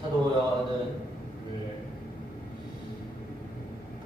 사도 요한은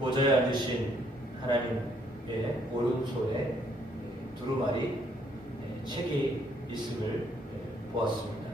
보좌에 앉으신 하나님의 오른손에 두루마리 책이 있음을 보았습니다.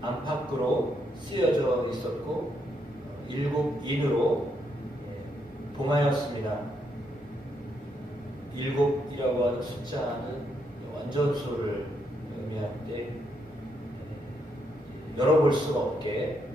안팎으로 쓰여져 있었고 어, 일곱 인으로 봉하였습니다. 일곱이라고 하는 숫자는 완전수를 의미하는데 열어볼 수가 없게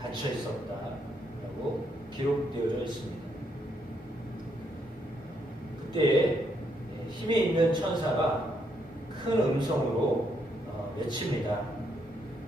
닫혀 있었다라고 기록되어져 있습니다. 그때 힘이 있는 천사가 큰 음성으로 어, 외칩니다.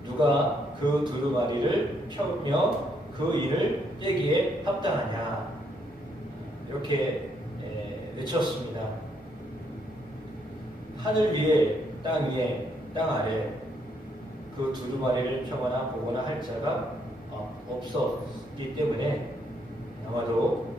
누가 그 두루마리를 펴며 그 일을 떼기에 합당하냐 이렇게 외쳤습니다. 하늘 위에 땅 위에 땅 아래 그 두루마리를 펴거나 보거나 할 자가 어, 없었기 때문에 아마도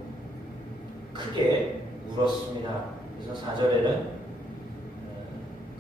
크게 울었습니다. 그래서 4절에는 어,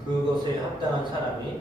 그것에 합당한 사람이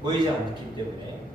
보이지 않기 때문에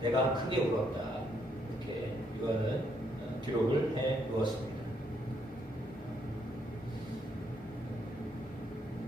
내가 크게 울었다. 이렇게 요한은 어, 기록을 해 두었습니다.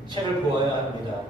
책을 보아야 합니다.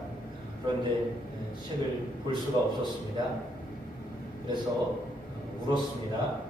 그런데 책을 볼 수가 없었습니다. 그래서 어, 울었습니다.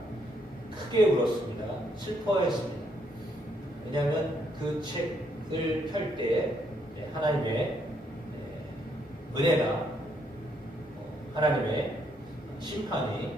크게 울었습니다. 슬퍼했습니다. 왜냐하면 그 책을 펼 때 하나님의 은혜가 어, 하나님의 심판이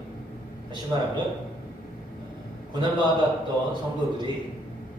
다시 말하면 어, 고난받았던 성도들이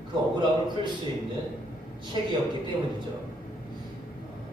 그 억울함을 풀 수 있는 책이었기 때문이죠.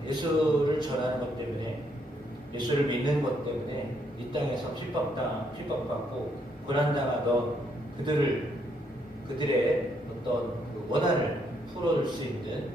예수를 전하는 것 때문에 예수를 믿는 것 때문에 이 땅에서 핍박당, 핍박받고 고난당하던 그들을 그들의 어떤 그 원한을 풀어줄 수 있는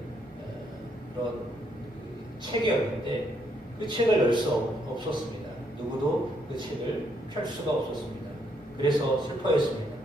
그런 그 책이었는데 그 책을 열 수 없었습니다. 누구도 그 책을 펼 수가 없었습니다. 그래서 슬퍼했습니다.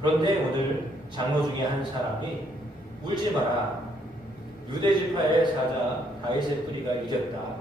그런데 오늘 장로 중에 한 사람이 울지 마라. 유대 지파의 사자 다윗의 뿌리가 이겼다.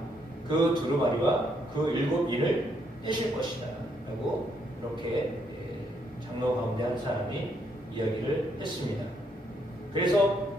그 두루마리와 그 일곱 인을 떼실 것이다. 라고 이렇게 예, 장로 가운데 한 사람이 이야기를 했습니다. 그래서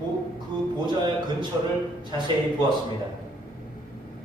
그 보좌의 근처를 자세히 보았습니다.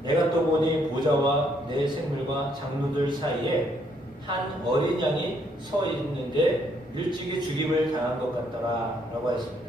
내가 또 보니 보좌와 내 생물과 장로들 사이에 한 어린 양이 서 있는데 일찍이 죽임을 당한 것 같더라 라고 했습니다.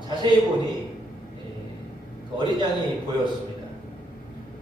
자세히 보니 예, 그 어린 양이 보였습니다.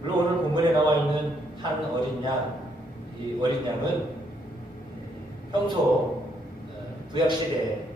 물론 오늘 본문에 나와 있는 한 어린 양, 이 어린 양은 예, 평소 어, 구약 시대, 예,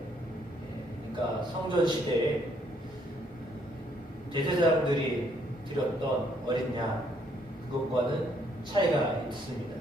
그러니까 성전 시대에 대제사장들이 드렸던 어린 양 그것과는 차이가 있습니다.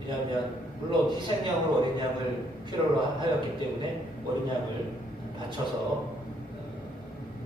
왜냐하면 물론 희생양으로 어린 양을 필요로 하였기 때문에 어린 양을 바쳐서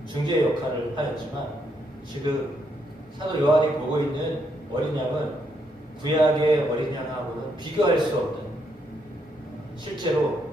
중재 역할을 하였지만 지금 사도 요한이 보고 있는 어린 양은 구약의 어린 양하고는 비교할 수 없는 실제로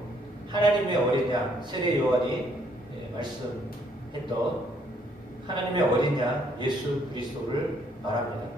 하나님의 어린 양 세례 요한이 예, 말씀했던 하나님의 어린 양 예수 그리스도를 말합니다.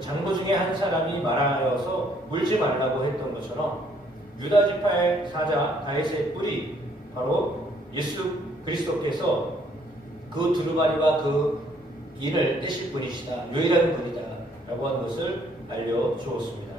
장로 중에 한 사람이 말하여서 울지 말라고 했던 것처럼 유다 지파의 사자 다윗의 뿌리 바로 예수 그리스도께서 그 두루마리와 그 인을 떼실 분이시다. 유일한 분이다. 라고 하는 것을 알려주었습니다.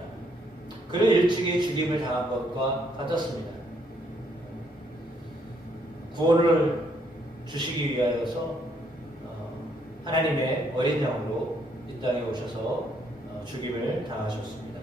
그는 일찍이 죽임을 당한 것과 같았습니다. 구원을 주시기 위하여서 어, 하나님의 어린 양으로 이 땅에 오셔서 어, 죽임을 당하셨습니다.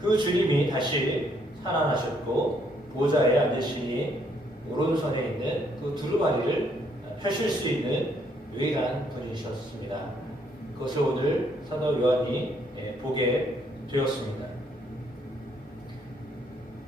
그 주님이 다시 살아나셨고 보좌에 앉으시니 오른손에 있는 그 두루마리를 펴실 수 있는 유일한 분이셨습니다. 그것을 오늘 사도 요한이 예, 보게 되었습니다.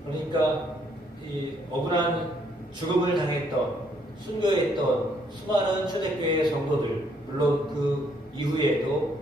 그러니까 이 억울한 죽음을 당했던 순교했던 수많은 초대교회 성도들 물론 그 이후에도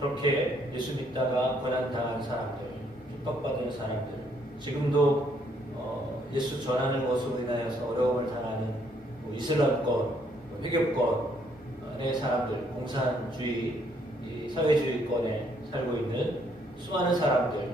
그렇게 예수 믿다가 고난당한 사람들 핍박받은 사람들 지금도 어, 예수 전하는 것으로 인하여서 어려움을 당하는 뭐 이슬람권 회교권 의 사람들, 공산주의, 사회주의권의 살고 있는 수많은 사람들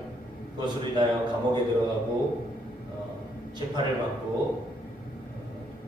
그것으로 인하여 감옥에 들어가고 어, 재판을 받고 어,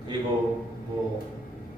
그리고 뭐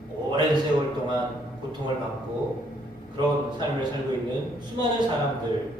오랜 세월 동안 고통을 받고 그런 삶을 살고 있는 수많은 사람들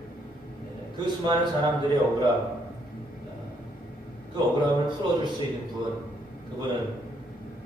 예, 그 수많은 사람들의 억울함 어, 그 억울함을 풀어줄 수 있는 분 그분은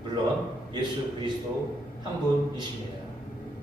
물론 예수 그리스도 한 분이십니다.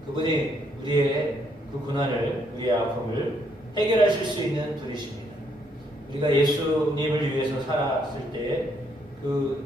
그분이 우리의 그 고난을 우리의 아픔을 해결하실 수 있는 분이십니다. 우리가 예수님을 위해서 살았을 때 그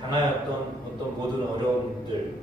당하였던 어떤 모든 어려움들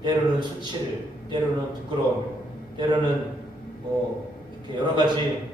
에, 때로는 수치를 때로는 부끄러움 때로는 뭐 이렇게 여러 가지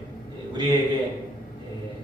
우리에게 에,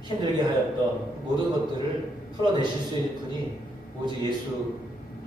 힘들게 하였던 모든 것들을 풀어내실 수 있는 분이 오직 예수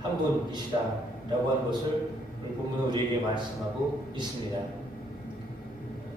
한 분이시다라고 하는 것을 본문은 우리에게 말씀하고 있습니다.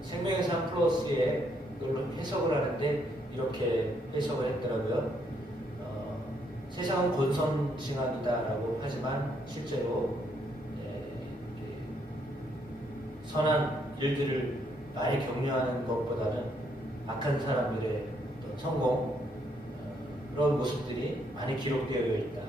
생명의 삶 플러스의 그걸 해석을 하는데 이렇게 해석을 했더라고요. 어, 세상은 권선징악이다라고 하지만 실제로 예, 예, 선한 일들을 많이 격려하는 것보다는 악한 사람들의 성공 어, 그런 모습들이 많이 기록되어 있다.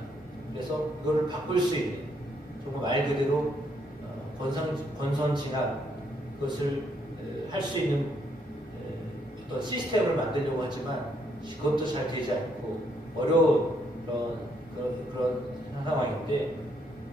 그래서 그거를 바꿀 수 있는 정말 말 그대로 어, 권선 권선징악 그것을 할 수 있는 에, 어떤 시스템을 만들려고 하지만 그것도 잘 되지 않고 어려운 그런 그런, 그런 상황인데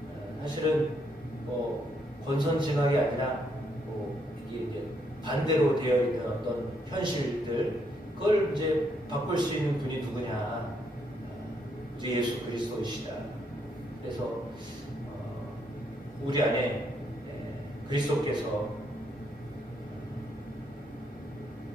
어, 사실은 뭐 권선징악이 아니라 뭐 이게 이제 반대로 되어 있는 어떤 현실들 그걸 이제 바꿀 수 있는 분이 누구냐 어, 우리 예수 그리스도이시다. 그래서 어, 우리 안에 에, 그리스도께서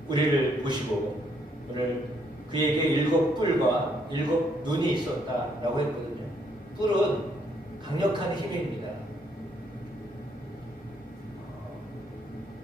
우리를 보시고 오늘 그에게 일곱 뿔과 일곱 눈이 있었다라고 했거든요. 뿔은 강력한 힘입니다. 어,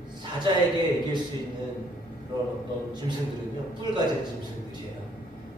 사자에게 이길 수 있는 그런 어떤 짐승들은요, 뿔 가진 짐승들이에요.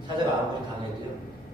사자가 아무리 강해도요,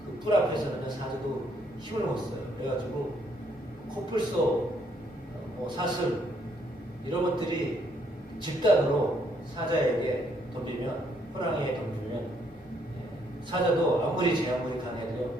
그 뿔 앞에서는 사자도 힘을 못 써요. 그래가지고 코뿔소, 어, 뭐 사슴 이런 것들이 집단으로 사자에게 덤비면 호랑이에 덤비면 예, 사자도 아무리 제 아무리 강해도요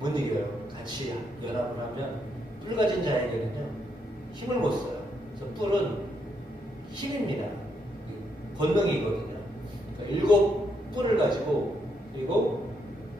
못 이겨요. 같이 연합을 하면 뿔 가진 자에게는요 힘을 못 써요. 그래서 뿔은 힘입니다. 권능이거든요. 그러니까 일곱 뿔을 가지고 그리고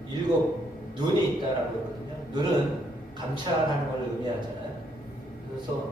일곱 눈이 있다라고 했거든요. 눈은 감찰하는 걸 의미하잖아요. 그래서 그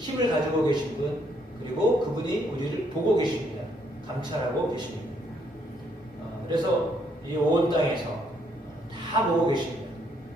힘을 가지고 계신 분 그리고 그분이 우리를 보고 계십니다. 감찰하고 계십니다. 어, 그래서 이 온 땅에서 다 보고 계십니다.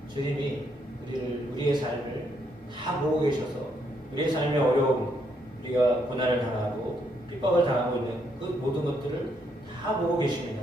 주님이 우리를 우리의 삶을 다 보고 계셔서 우리의 삶의 어려움, 우리가 고난을 당하고 핍박을 당하고 있는 그 모든 것들을 다 보고 계십니다.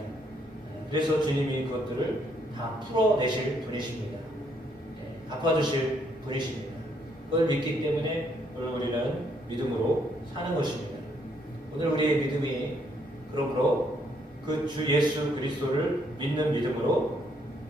그래서 주님이 그것들을 다 풀어내실 분이십니다. 네, 갚아주실 분이십니다. 그걸 믿기 때문에 오늘 우리는 믿음으로 사는 것입니다. 오늘 우리의 믿음이 그러므로 그 주 예수 그리스도를 믿는 믿음으로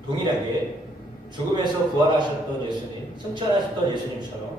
동일하게 죽음에서 부활하셨던 예수님, 승천하셨던 예수님처럼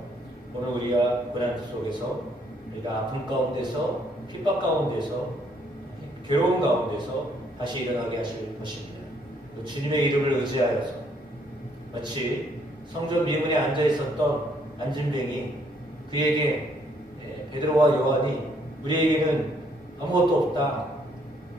오늘 우리가 고난 속에서 우리가 아픔 가운데서 핍박 가운데서 괴로운 가운데서 다시 일어나게 하실 것입니다. 또 주님의 이름을 의지하여서 마치 성전 미문에 앉아 있었던 안진뱅이 그에게 베드로와 요한이 우리에게는 아무것도 없다.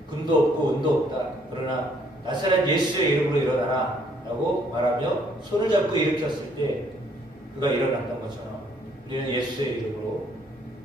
금도 없고 은도 없다. 그러나 나사렛 예수의 이름으로 일어나라. 라고 말하며 손을 잡고 일으켰을 때 그가 일어났던 것처럼 우리는 예수의 이름으로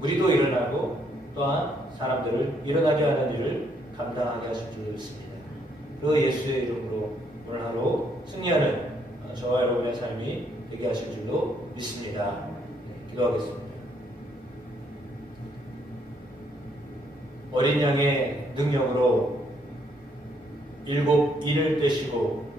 우리도 일어나고 또한 사람들을 일어나게 하는 일을 감당하게 하실 줄 믿습니다. 그 예수의 이름으로 오늘 하루 승리하는 저와 여러분의 삶이 되게 하실 줄로 믿습니다. 네, 기도하겠습니다. 어린 양의 능력으로 일곱 인을 떼시고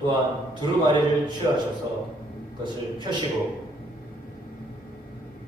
또한 두루마리를 취하셔서 그것을 펴시고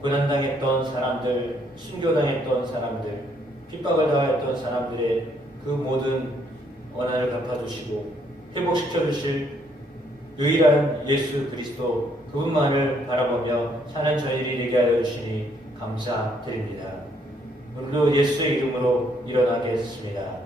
고난당했던 사람들, 순교당했던 사람들, 핍박을 당했던 사람들의 그 모든 원한을 갚아주시고 회복시켜 주실 유일한 예수 그리스도 그분만을 바라보며 사는 저희들이 되게 하여 주시니 감사드립니다. 오늘도 예수의 이름으로 일어나겠습니다.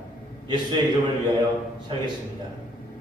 예수의 이름을 위하여 살겠습니다.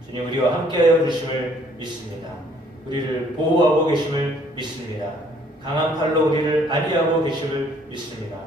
주님 우리와 함께하여 주심을 믿습니다. 우리를 보호하고 계심을 믿습니다. 강한 팔로 우리를 안위하고 계심을 믿습니다.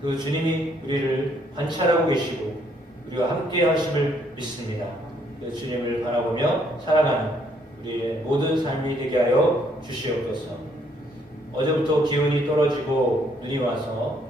그 주님이 우리를 관찰하고 계시고 우리와 함께 하심을 믿습니다. 그 주님을 바라보며 살아가는 우리의 모든 삶이 되게 하여 주시옵소서. 어제부터 기운이 떨어지고 눈이 와서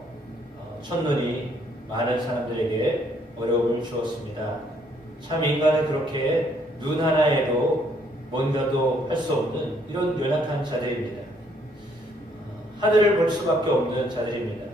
어, 첫눈이 많은 사람들에게 어려움을 주었습니다. 참 인간은 그렇게 눈 하나에도 뭔가도 할 수 없는 이런 연약한 자들입니다. 어, 하늘을 볼 수밖에 없는 자들입니다.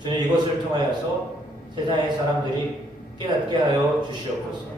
주님 이것을 통하여서 세상의 사람들이 깨닫게 하여 주시옵소서.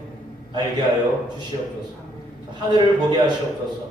알게 하여 주시옵소서. 하늘을 보게 하시옵소서.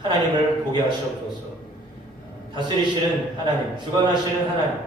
하나님을 보게 하시옵소서. 어, 다스리시는 하나님, 주관하시는 하나님,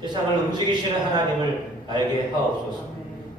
세상을 움직이시는 하나님을 알게 하옵소서.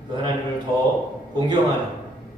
그 하나님을 더 공경하는,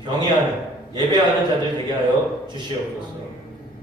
경외하는, 예배하는 자들 되게 하여 주시옵소서.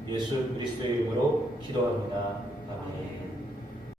예수 그리스도의 이름으로 기도합니다.